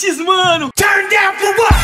grátis, mano! Turn down for what?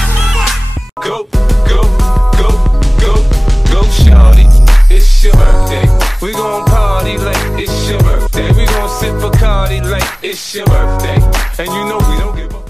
Go, go, go, go, go, shawty. It's your birthday. We gon' party like it's your birthday. We gon' sip Bacardi like it's your birthday. And you know we don't give a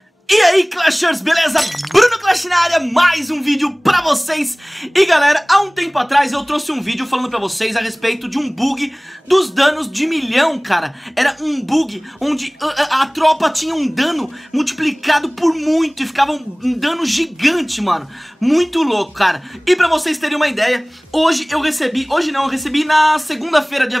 E aí, Clashers, beleza? Bruno Na área, mais um vídeo pra vocês. E galera, há um tempo atrás eu trouxe um vídeo falando pra vocês a respeito de um bug dos danos de milhão, cara. Era um bug onde a, a, a tropa tinha um dano multiplicado por muito e ficava um, um dano gigante, mano. Muito louco, cara. E pra vocês terem uma ideia, hoje eu recebi, hoje não, eu recebi na segunda-feira, dia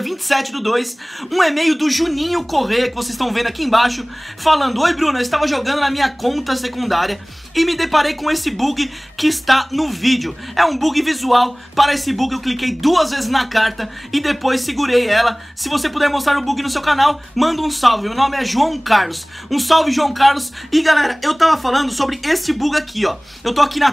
27 do 2 Um e-mail do Juninho Correia, que vocês estão vendo aqui embaixo Falando, oi Bruno, eu estava jogando na minha conta secundária e me deparei com esse bug que está no vídeo. É um bug visual, para esse bug eu cliquei duas vezes na carta e depois segurei ela. Se você puder mostrar o bug no seu canal, manda um salve. Meu nome é João Carlos. Um salve, João Carlos. E galera, eu tava falando sobre esse bug aqui, ó. Eu tô aqui na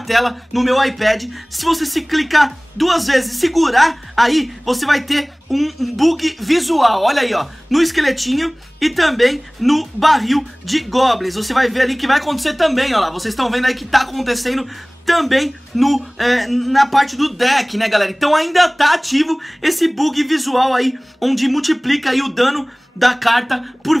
tela, no meu iPad. Se você se clicar duas vezes e segurar, aí você vai ter um, bug visual. Olha aí, ó. No esqueletinho e também no barril de goblins. Você vai ver ali que vai acontecer também, ó lá. Vocês estão vendo aí que tá acontecendo também no, é, na parte do deck, né, galera? Então ainda tá ativo esse bug visual aí, onde multiplica aí o dano da carta por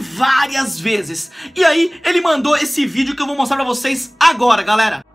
várias vezes. E aí, ele mandou esse vídeo que eu vou mostrar pra vocês agora, galera.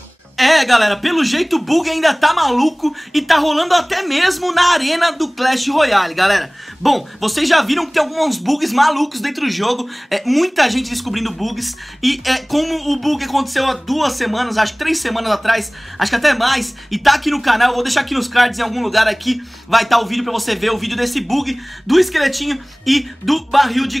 É, galera, pelo jeito o bug ainda tá maluco e tá rolando até mesmo na arena do Clash Royale, galera. Bom, vocês já viram que tem alguns bugs malucos dentro do jogo, é, muita gente descobrindo bugs. E é, como o bug aconteceu há duas semanas, acho que três semanas atrás, acho que até mais, e tá aqui no canal, vou deixar aqui nos cards em algum lugar aqui, vai estar tá o vídeo pra você ver o vídeo desse bug do esqueletinho e do barril de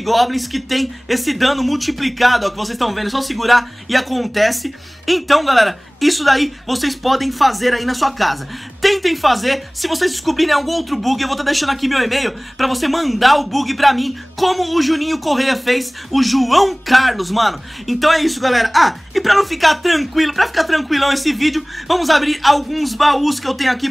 goblins que tem esse dano multiplicado, ó, que vocês estão vendo, é só segurar e acontece. Então, galera, isso daí vocês podem fazer aí na sua casa. Tentem fazer, se vocês descobrirem algum outro bug, eu vou estar tá deixando aqui meu e-mail pra você mandar o bug pra mim, como o Juninho Correia fez, o João Carlos, mano. Então é isso, galera. Ah, e pra não ficar tranquilo, pra ficar tranquilão esse vídeo, vamos abrir alguns baús que eu tenho aqui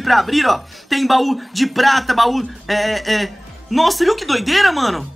pra abrir, ó. Tem baú de prata, baú, é, é... Nossa, viu que doideira, mano?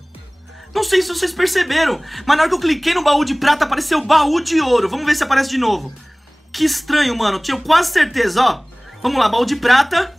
Não sei se vocês perceberam, mas na hora que eu cliquei no baú de prata apareceu baú de ouro. Vamos ver se aparece de novo. Que estranho, mano. Tinha quase certeza, ó. Vamos lá, baú de prata.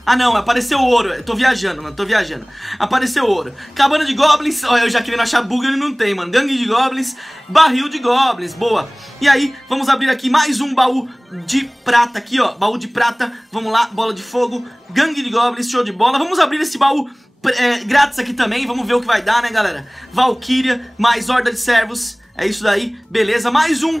Ah, não, apareceu ouro. Tô viajando, mano, tô viajando. Apareceu ouro. Cabana de goblins. Olha, eu já querendo achar bug, ele não tem, mano. Gangue de goblins. Barril de goblins. Boa. E aí, vamos abrir aqui mais um baú de prata aqui, ó. Baú de prata. Vamos lá, bola de fogo. Gangue de goblins, show de bola. Vamos abrir esse baú é, grátis aqui também, vamos ver o que vai dar, né, galera? Valkyria, mais Horda de Servos, é isso daí, beleza? Mais um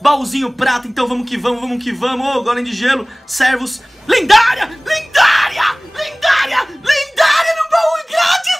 baúzinho prata, então vamos que vamos, vamos que vamos. Ô, oh, golem de gelo, servos. Lendária! Lendária! Lendária no baú grátis!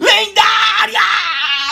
Lendária!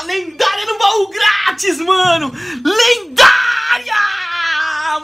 Lendária no baú grátis, mano! Lendária!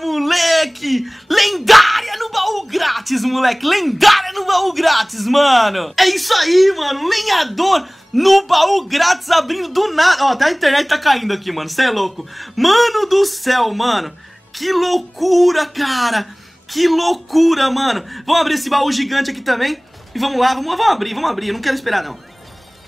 Moleque! Lendária no baú grátis, moleque! Lendária no baú grátis, mano! É isso aí, mano! Lenhador! no baú grátis abrindo do nada. Ó, até a internet tá caindo aqui, mano. Você é louco. Mano do céu, mano. Que loucura, cara. Que loucura, mano. Vamos abrir esse baú gigante aqui também. E vamos lá, vamos, vamos abrir, vamos abrir. Eu não quero esperar, não.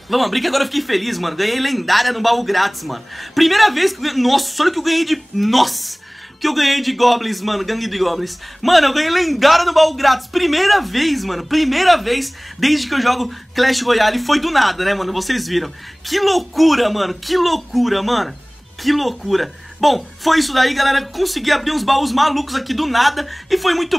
Vamos abrir que agora eu fiquei feliz, mano. Ganhei lendária no baú grátis, mano. Primeira vez que eu ganhei... Nossa, olha que eu ganhei de... Nossa! que eu ganhei de Goblins, mano, gangue de Goblins. Mano, eu ganhei lendário no baú grátis. Primeira vez, mano, primeira vez Desde que eu jogo Clash Royale. Foi do nada, né, mano, vocês viram. Que loucura, mano, que loucura, mano. Que loucura Bom, foi isso daí, galera. Consegui abrir uns baús malucos aqui do nada e foi muito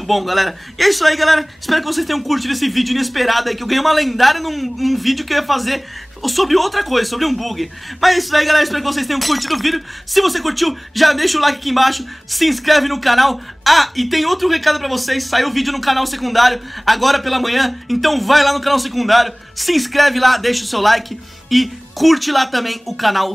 bom, galera. E é isso aí, galera. Espero que vocês tenham curtido esse vídeo inesperado aí, que eu ganhei uma lendária num, num vídeo que eu ia fazer sobre outra coisa, sobre um bug. Mas é isso aí, galera. Espero que vocês tenham curtido o vídeo. Se você curtiu, já deixa o like aqui embaixo, se inscreve no canal. Ah, e tem outro recado pra vocês. Saiu vídeo no canal secundário agora pela manhã, então vai lá no canal secundário, se inscreve lá, deixa o seu like e curte lá também o canal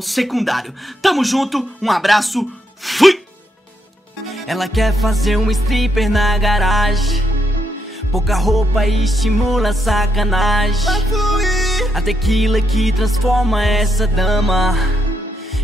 secundário. Tamo junto, um abraço, fui! Ela quer fazer um stripper na garagem Pouca roupa estimula a sacanagem. A tequila que transforma essa dama.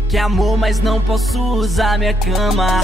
Que amor, mas não posso usar minha cama